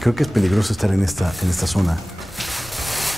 Creo que es peligroso estar en esta, en esta zona.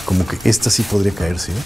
Como que esta sí podría caerse, ¿eh?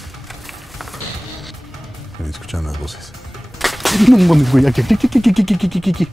Me escucharon las voces. No mames, güey. Aquí, aquí, aquí, aquí, aquí, aquí.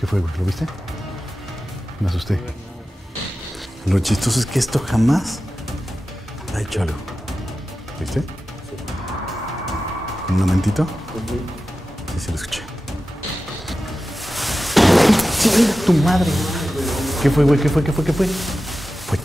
¿Qué fue, güey? ¿Lo viste? Me asusté. Lo chistoso es que esto jamás ha hecho algo. ¿Viste? ¿Con un momentito? Sí, sí lo escuché. ¡Chinga tu madre! ¿Qué fue, güey? ¿Qué fue? ¿Qué fue? ¿Qué fue? Fue,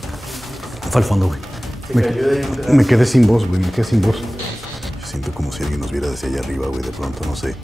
fue al fondo, güey. Me, me quedé sin voz, güey. Me quedé sin voz. Yo siento como si alguien nos viera desde allá arriba, güey. De pronto, no sé.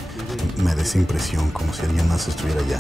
Me da esa impresión, como si alguien más estuviera allá.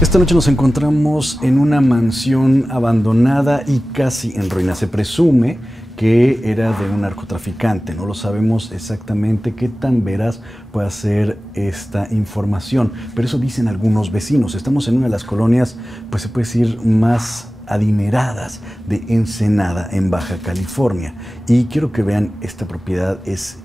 Esta noche nos encontramos en una mansión abandonada y casi en ruina. Se presume que era de un narcotraficante. No lo sabemos exactamente qué tan veraz puede ser esta información, pero eso dicen algunos vecinos. Estamos en una de las colonias, pues se puede decir, más adineradas de Ensenada, en Baja California. Y quiero que vean, esta propiedad es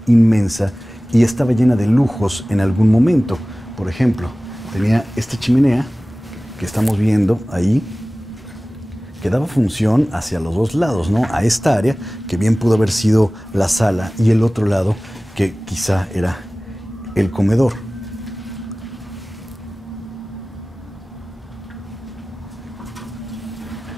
inmensa y estaba llena de lujos en algún momento. Por ejemplo, tenía esta chimenea que estamos viendo ahí, que daba función hacia los dos lados, ¿no? A esta área, que bien pudo haber sido la sala, y el otro lado, que quizá era el comedor.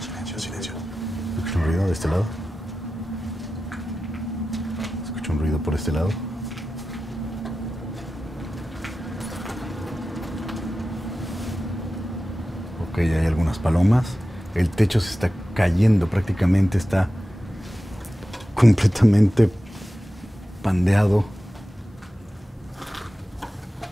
Silencio, silencio. ¿Escucho un ruido de este lado? ¿Escucho un ruido por este lado? Ok, hay algunas palomas. El techo se está cayendo, prácticamente está completamente pandeado. Ok.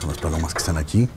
Son las palomas que están aquí.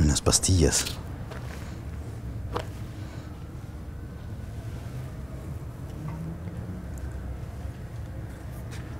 Unas pastillas.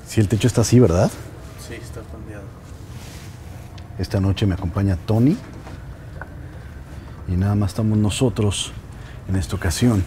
Si el techo está así, ¿verdad? Sí, está pandeado. Esta noche me acompaña Tony y nada más estamos nosotros en esta ocasión.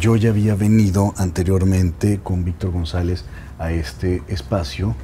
Yo ya había venido anteriormente con Víctor González a este espacio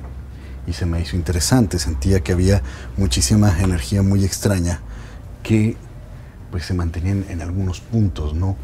y se me hizo interesante. Sentía que había muchísima energía muy extraña que pues se mantenían en algunos puntos, ¿no?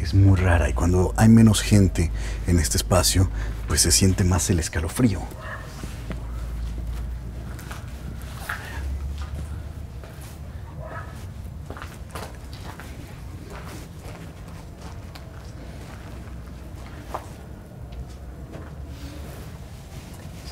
Es muy rara y cuando hay menos gente en este espacio, pues se siente más el escalofrío.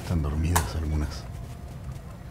Están dormidas algunas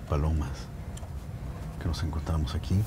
palomas que nos encontramos aquí.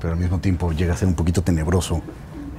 Pero al mismo tiempo llega a ser un poquito tenebroso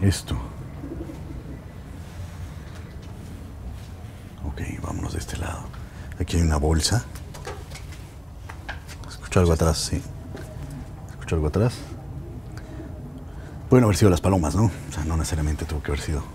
esto. Ok, vámonos de este lado. Aquí hay una bolsa. Escucho algo atrás, sí. Escucho algo atrás. Pueden haber sido las palomas, ¿no? O sea, no necesariamente tuvo que haber sido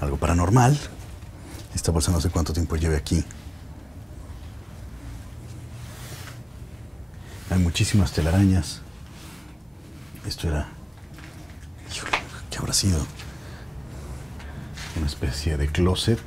algo paranormal. Esta bolsa no sé cuánto tiempo lleve aquí. Hay muchísimas telarañas. Esto era... ¿qué habrá sido? Una especie de closet.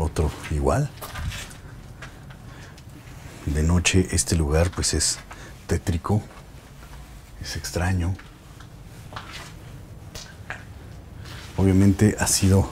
Otro igual. De noche este lugar pues es tétrico, es extraño. Obviamente ha sido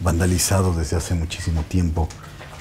vandalizado desde hace muchísimo tiempo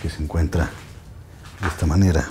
que se encuentra de esta manera.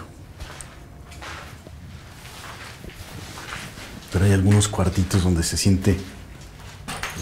Pero hay algunos cuartitos donde se siente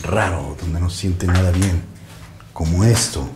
raro, donde no se siente nada bien, como esto.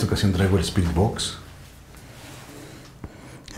Esta ocasión traigo el Spirit Box.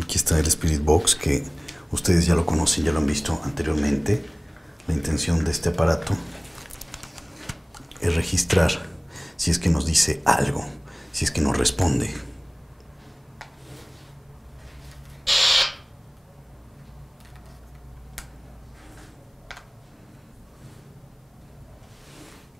Aquí está el Spirit Box que ustedes ya lo conocen, ya lo han visto anteriormente. La intención de este aparato es registrar si es que nos dice algo, si es que nos responde.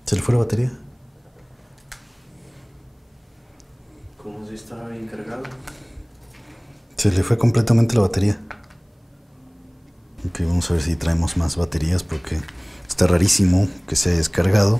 ¿Se le fue la batería? Si estaba bien cargado. Se le fue completamente la batería. Ok, vamos a ver si traemos más baterías porque está rarísimo que se haya descargado.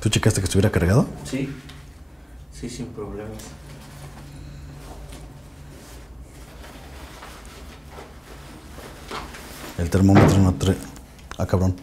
¿Tú checaste que estuviera cargado? Sí. Sí, sin problemas. El termómetro no trae... Ah, cabrón.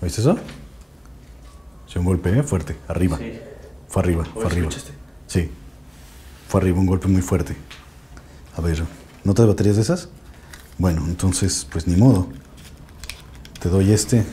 ¿Viste eso? Sí, un golpe ¿eh? fuerte, arriba. Sí. Fue arriba, ¿O fue arriba. escuchaste? Sí. Arriba, un golpe muy fuerte. A ver, ¿no traes baterías de esas? Bueno, entonces, pues ni modo. Te doy este,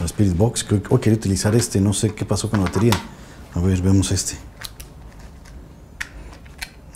el Spirit Box. Creo que oh, quería utilizar este, no sé qué pasó con la batería. A ver, vemos este.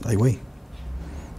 Ay, güey.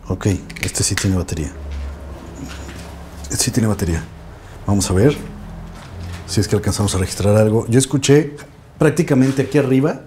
Ok, este sí tiene batería. Este sí tiene batería. Vamos a ver si es que alcanzamos a registrar algo. Yo escuché prácticamente aquí arriba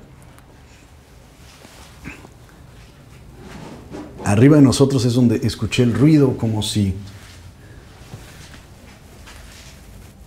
Arriba de nosotros es donde escuché el ruido como si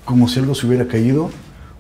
como si algo se hubiera caído,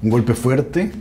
un golpe fuerte.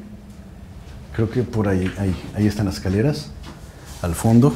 Creo que por ahí, ahí, ahí están las escaleras, al fondo.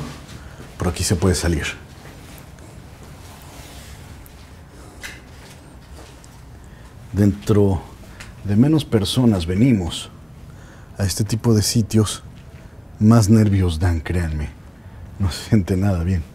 Por aquí se puede salir. Dentro de menos personas venimos a este tipo de sitios, más nervios dan, créanme. No se siente nada bien.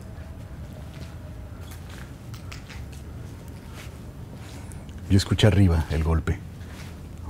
Yo escuché arriba el golpe.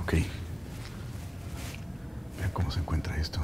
Ok. Vean cómo se encuentra esto.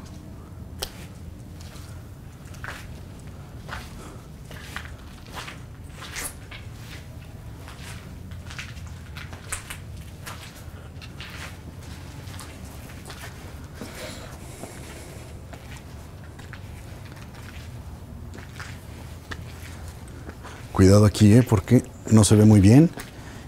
Cuidado aquí, ¿eh? porque no se ve muy bien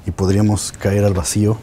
y podríamos caer al vacío.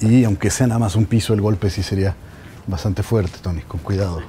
Y aunque sea nada más un piso, el golpe sí sería bastante fuerte, Tony, con cuidado.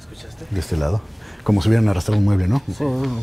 ¿Escuchaste? De este lado. Como si hubieran arrastrado un mueble, ¿no?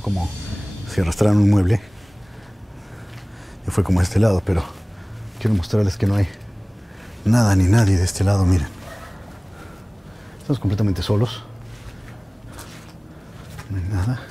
Como si arrastraran un mueble. Y fue como de este lado, pero quiero mostrarles que no hay nada ni nadie de este lado, miren. Estamos completamente solos. No hay nada.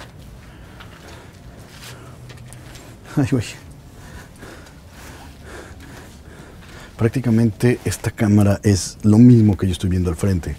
Prácticamente esta cámara es lo mismo que yo estoy viendo al frente.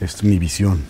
Es mi visión.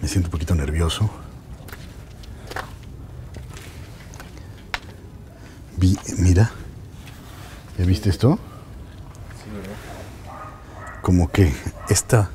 Me siento un poquito nervioso. Vi, mira. ¿Ya viste esto? Como que esta,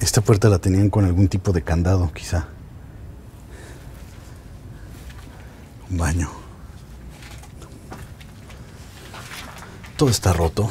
esta puerta la tenían con algún tipo de candado, quizá. Un baño. Todo está roto.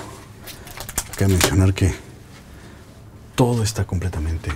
Cabe mencionar que todo está completamente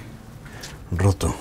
roto.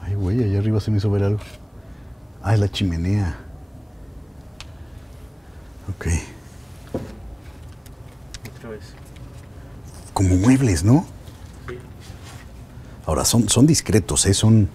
Ay, güey, allá arriba se me hizo ver algo. Ah, es la chimenea. Ok. Otra vez. Como muebles, ¿no? Sí. Ahora, son, son discretos, ¿eh? son,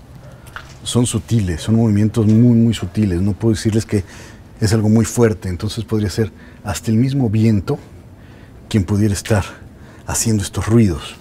son sutiles, son movimientos muy, muy sutiles. No puedo decirles que es algo muy fuerte, entonces podría ser hasta el mismo viento quien pudiera estar haciendo estos ruidos.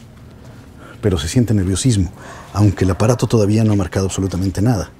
Pero se siente nerviosismo, aunque el aparato todavía no ha marcado absolutamente nada.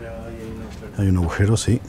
Ya, ahí hay un agujero, sí.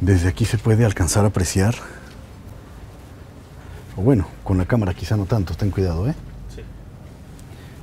Desde aquí se puede alcanzar a apreciar. O bueno, con la cámara quizá no tanto, ten cuidado, ¿eh? Sí.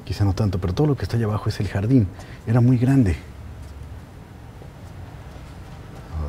Quizá no tanto, pero todo lo que está allá abajo es el jardín. Era muy grande.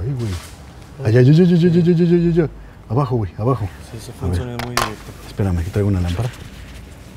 Ay, güey. Allá, ya, ya, ya, ya, ya, ya, ya, ya, ya. Abajo, güey, abajo. Sí, se A fue un ver. sonido muy directo. Espérame, aquí traigo una lámpara.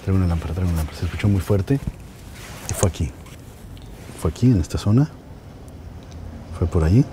Traigo una lámpara, traigo una lámpara. Se escuchó muy fuerte. Y fue aquí. Fue aquí, en esta zona. ¿Fue por allí?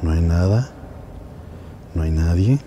No hay nada. No hay nadie.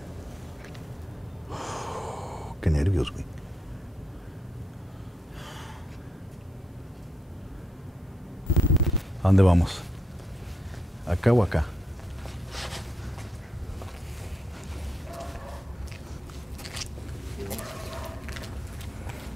Qué nervios, güey. ¿A dónde vamos? ¿Acá o acá?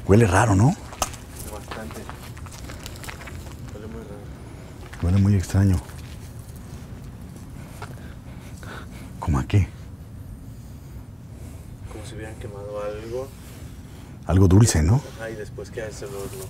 Huele raro, ¿no? Huele muy extraño. ¿Cómo a qué? Como si hubieran quemado algo. Algo dulce, ¿no? Ajá, y después queda ese horno.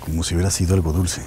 Como si hubiera sido algo dulce.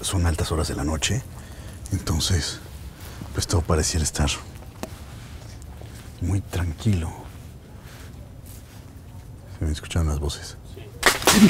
Son altas horas de la noche, entonces, pues todo pareciera estar muy tranquilo. Se me escucharon las voces.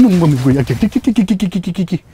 No mames, güey, aquí, aquí, aquí, aquí, aquí,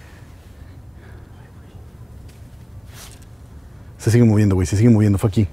Se sigue moviendo, güey, se sigue moviendo, fue aquí.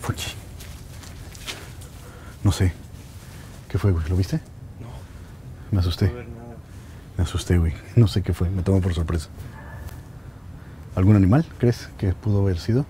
Fue aquí. No sé. ¿Qué fue, güey? ¿Lo viste? No. Me asusté. Me asusté, güey. No sé qué fue, me tomó por sorpresa. ¿Algún animal crees que pudo haber sido?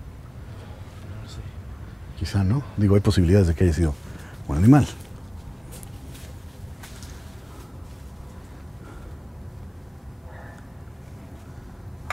Quizá no. Digo, hay posibilidades de que haya sido un animal.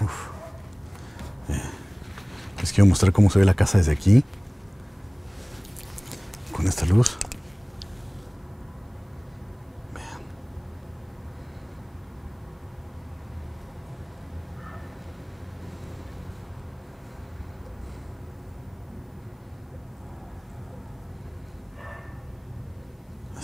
Uf. Eh, Les quiero mostrar cómo se ve la casa desde aquí. Con esta luz. Vean.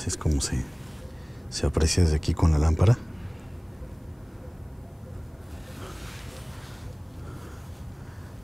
Así es como se, se aprecia desde aquí con la lámpara.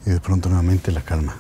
Y de pronto nuevamente la calma.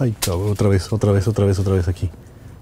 Ay, cabrón, otra vez, otra vez, otra vez, otra vez aquí.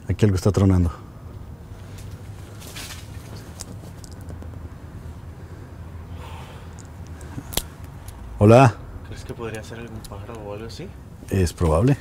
Aquí algo está tronando. Hola, ¿Crees que podría ser algún pájaro o algo así? es probable.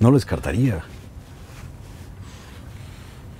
No lo descartaría.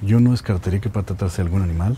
Yo no descartaría que pueda tratarse algún animal.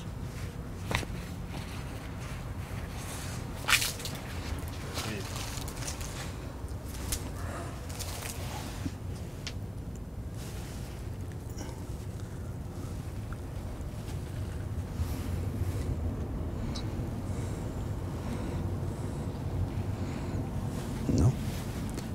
No,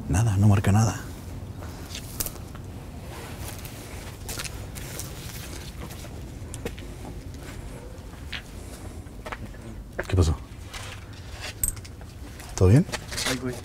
nada, no marca nada. ¿Qué pasó? ¿Todo bien? Ay, güey.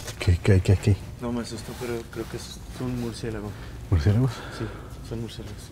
¿Qué, qué, qué, qué? No me asustó, pero creo que es un murciélago. ¿Murciélagos? Sí, son murciélagos.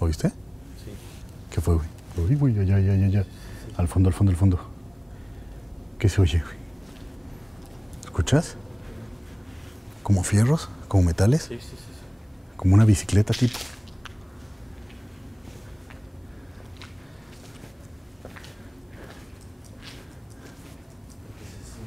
¿Oíste? Sí. ¿Qué fue, güey? Lo vi, güey, ya, ya, ya, ya. Al fondo, al fondo, al fondo. ¿Qué se oye, güey? ¿Escuchas? ¿Como fierros? ¿Como metales? Sí, sí, sí. sí. Como una bicicleta tipo.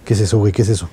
¿Qué es eso, güey? ¿Qué es eso?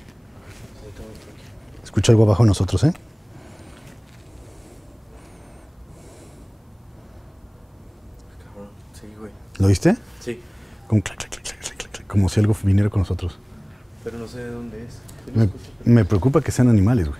Escucha algo abajo de nosotros, ¿eh? Cabrón. Sí, güey. ¿Lo viste? Sí, Como, clac, clac, clac, si algo viniera con nosotros. pero no sé de dónde es. Sí Me, escucho, pero- me preocupa que sean animales, güey.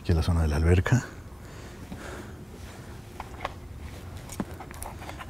Aquí es la zona de la alberca.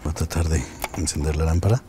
Voy a tratar de encender la lámpara.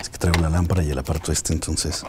Es que traigo la lámpara y el aparato este, entonces.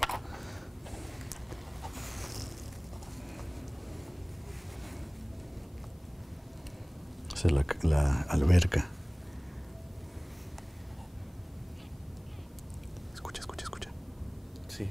Esa es la, la alberca. Escucha, escucha, escucha. Sí.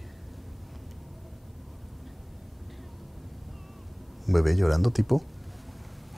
Un bebé llorando, tipo.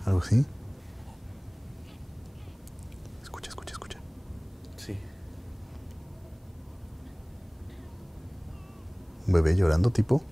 Algo así. un bebé llorando, tipo.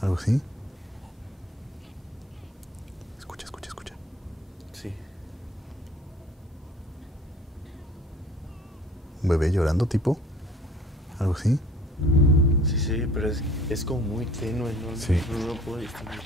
Algo así. Escucha, escucha, escucha. Sí. Un bebé llorando, tipo. Algo así. Sí, sí, pero es, es como muy tenue, ¿no? Sí. No, lo puedo distinguir.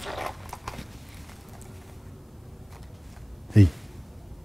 Ey,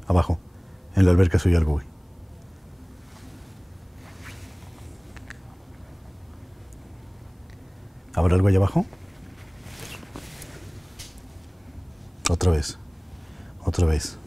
abajo, en la alberca soy algo, güey. ¿Habrá algo allá abajo? Otra vez. Otra vez.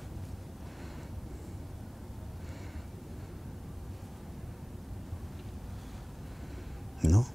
No.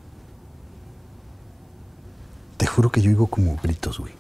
Te juro que yo oigo como gritos, güey.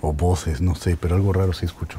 O voces, no sé, pero algo raro sí escucho.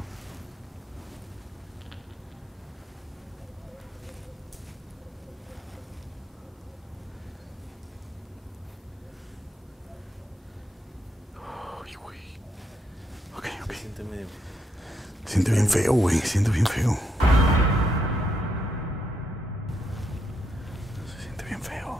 Siente medio. Siente bien feo, güey. Siente bien feo. Se siente bien feo.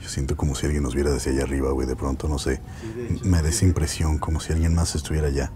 Yo siento como si alguien nos viera desde allá arriba, güey. De pronto, no sé. Sí, de hecho, Me da esa impresión, como si alguien más estuviera allá.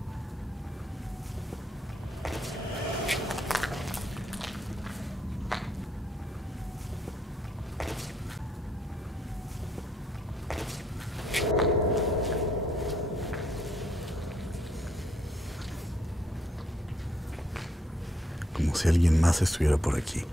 Como si alguien más estuviera por aquí.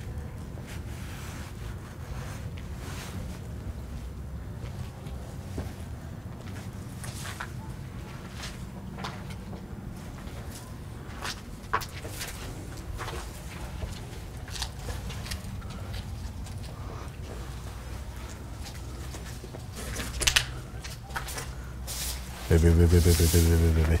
ve, ve, ve, ve, ve, ve,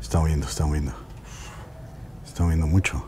Está moviendo, está moviendo. Está moviendo mucho.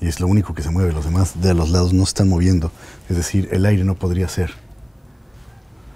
Y es lo único que se mueve. Los demás de los lados no están moviendo. Es decir, el aire no podría ser.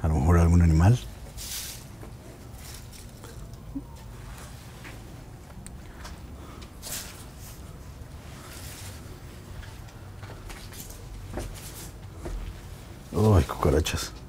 A lo mejor algún animal. Ay, cucarachas.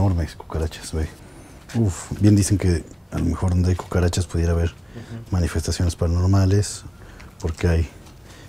Enormes cucarachas, ve. Uf, bien dicen que a lo mejor donde hay cucarachas pudiera haber manifestaciones paranormales, porque hay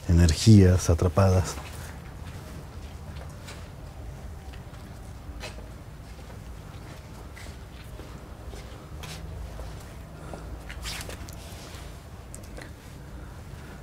energías atrapadas.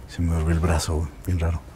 Se me movió el brazo, güey, bien raro.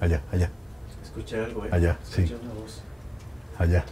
Allá, allá, Escuché algo, ¿eh? Allá, sí. Escuché una voz. allá.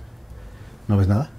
¿No ves nada?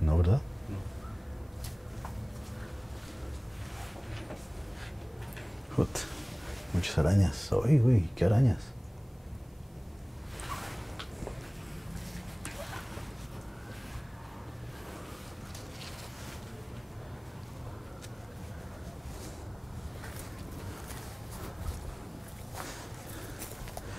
No, ¿verdad? Jut, muchas arañas. Ay, güey, qué arañas.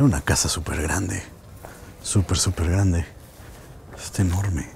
Era una casa súper grande. Súper, súper grande. Está enorme.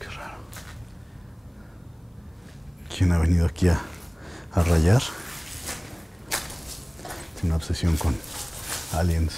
Qué raro. ¿Quién ha venido aquí a, a rayar? Tiene una obsesión con aliens.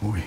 Uy.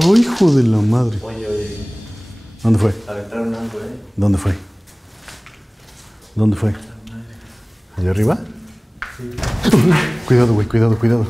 ¡Ay, hijo de la madre! Oye, ¿Dónde fue? aventaron algo, ¿eh? ¿Dónde fue? ¿Dónde fue? ¿Allá arriba? Cuidado, güey, cuidado, cuidado.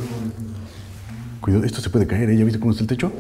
Cuidado, esto se puede caer, ¿eh? ¿Ya viste cómo está el techo?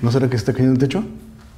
¿No será que se está cayendo el techo?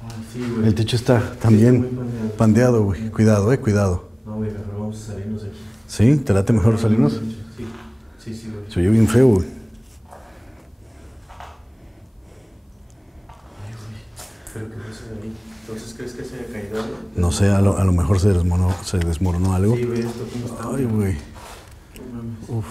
Ah, sí, güey. El techo está también pandeado. pandeado, güey. Cuidado, eh, cuidado. No, güey, mejor vamos a salirnos de aquí. ¿Sí? ¿Te late mejor salirnos? Sí, sí, sí, güey. Se oye bien feo, güey. Pero que no se ve ahí. Entonces, ¿crees que se haya caído algo? No sé, a lo, a lo mejor se desmoronó, se desmoronó algo. Sí, güey, esto cómo está. Ay, güey. No. Uf.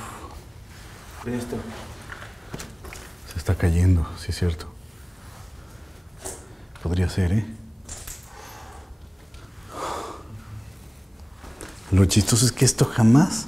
Ve esto. Se está cayendo, sí es cierto. Podría ser, ¿eh? Lo chistoso es que esto jamás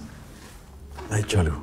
ha hecho algo.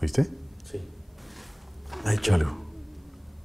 ¿Oíste? Sí, Ha hecho algo.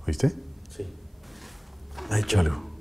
¿Oíste? sí, Ha hecho algo.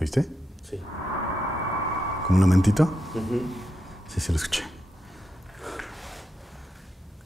¿Oíste? sí. ¿Como un lamentito? Sí, sí, lo escuché.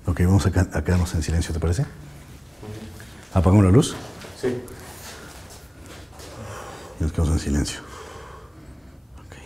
Ok, vamos a, quedarnos en silencio, ¿te parece? Apagamos la luz Sí. y nos quedamos en silencio. Ok.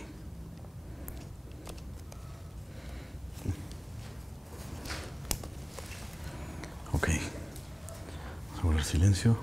Ok. Vamos a guardar silencio.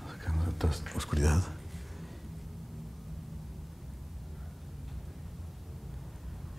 Vamos a quedarnos en toda esta oscuridad.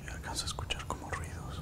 Y alcanza a escuchar como ruidos.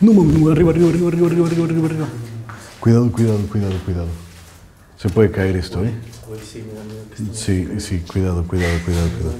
No mames, no, arriba, arriba, arriba, arriba, arriba, arriba, arriba, arriba. Cuidado, cuidado, cuidado, cuidado. Se puede caer esto, ¿eh? Sí, me da miedo que esté. Sí, sí, cuidado, cuidado, cuidado, cuidado.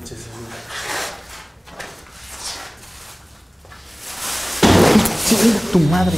tu madre.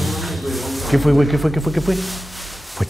¿Qué fue, güey? ¿Qué fue? ¿Qué fue? ¿Qué fue? Fue.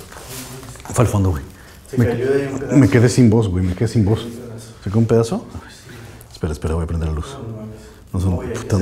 Fue al fondo, güey. Se Me, cayó de ahí un pedazo. me quedé sin voz, güey. Me quedé sin voz. ¿Se quedó un pedazo? Espera, espera, voy a prender la luz. No son- Oye, puta-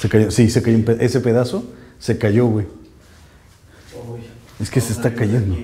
se cayó sí, se cayó ese pedazo, se cayó, güey. Es que se está cayendo.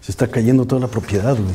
Se está cayendo toda la propiedad, güey.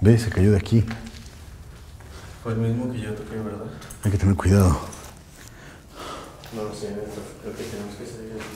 Ve, se cayó de aquí. Fue el mismo que yo toqué, ¿verdad? Hay que tener cuidado. No lo sé. Creo que tenemos que salir de aquí.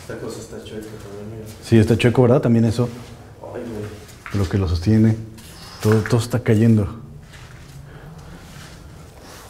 Esta cosa está chueca, pero mira. Sí, está chueco, ¿verdad? También eso, Ay, güey. lo que lo sostiene. Todo, todo está cayendo.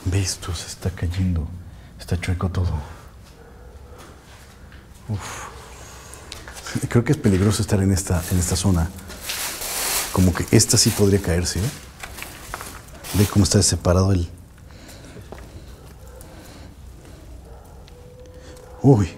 Ve esto, se está cayendo. Está chueco todo. Uf. Creo que es peligroso estar en esta, en esta zona. Como que esta sí podría caerse, ¿eh? Ve cómo está separado el. Uy,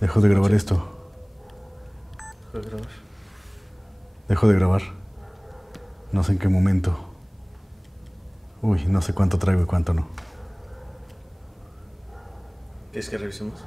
dejo de grabar esto. Fue grabar. Dejo de grabar. No sé en qué momento. Uy, no sé cuánto traigo y cuánto no. ¿Quieres que revisemos?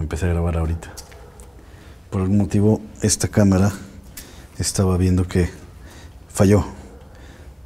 Empecé a grabar ahorita. Por algún motivo, esta cámara estaba viendo que falló.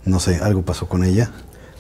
No sé, algo pasó con ella.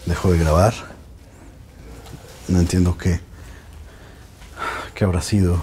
Dejó de grabar. No entiendo qué. ¿Qué habrá sido?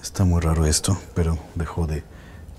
Está muy raro esto, pero dejó de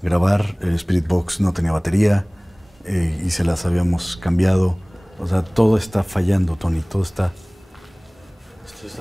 grabar. El Spirit Box no tenía batería eh, y se las habíamos cambiado. O sea, todo está fallando, Tony. Todo está.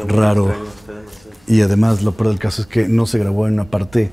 Raro. extraño, Y además, lo peor del caso es que no se grabó en una parte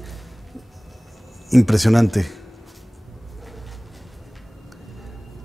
impresionante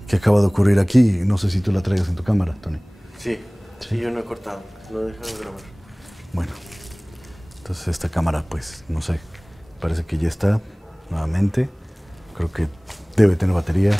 que acaba de ocurrir aquí. No sé si tú la traigas en tu cámara, Tony. Sí, sí, yo no he cortado. No he dejado de grabar. Bueno, entonces esta cámara, pues, no sé, parece que ya está nuevamente. Creo que debe tener batería.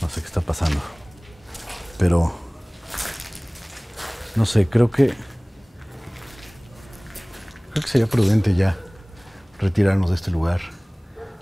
No sé qué está pasando. Pero, no sé, creo que... Creo que sería prudente ya retirarnos de este lugar.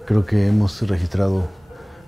Creo que hemos registrado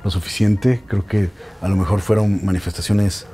lo suficiente. Creo que a lo mejor fueron manifestaciones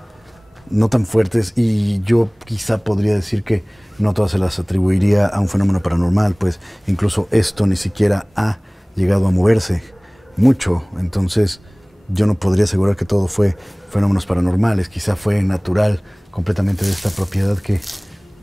no tan fuertes y yo quizá podría decir que no todas se las atribuiría a un fenómeno paranormal, pues incluso esto ni siquiera ha llegado a moverse mucho, entonces yo no podría asegurar que todo fue fenómenos paranormales, quizá fue natural completamente de esta propiedad que,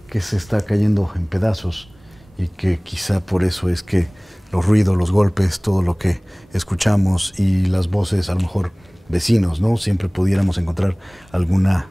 que se está cayendo en pedazos y que quizá por eso es que los ruidos, los golpes, todo lo que escuchamos y las voces, a lo mejor vecinos, ¿no? Siempre pudiéramos encontrar alguna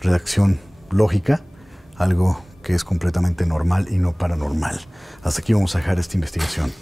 redacción lógica, algo que es completamente normal y no paranormal. Hasta aquí vamos a dejar esta investigación.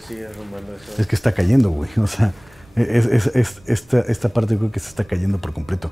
Se sigue arrumbando eso. Es que está cayendo, güey. O sea, es, es- es- esta, esta parte creo que se está cayendo por completo.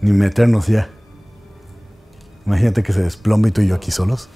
Ni meternos ya. Imagínate que se desplome y tú y yo aquí solos.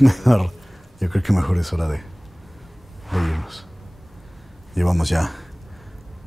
Mejor, yo creo que mejor es hora de, de irnos. Llevamos ya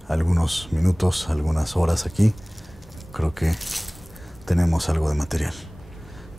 algunos minutos, algunas horas aquí. Creo que tenemos algo de material.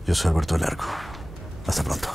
Yo soy Alberto Largo. Hasta pronto.